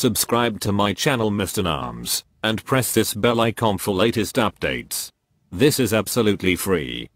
Subscribe to my channel Mr. Nams, and press this bell icon for latest updates. This is absolutely free.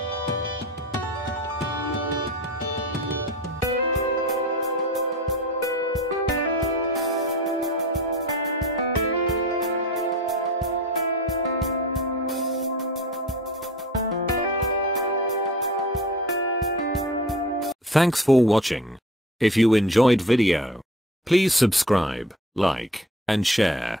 Thanks for watching. If you enjoyed video, please subscribe, like, and share.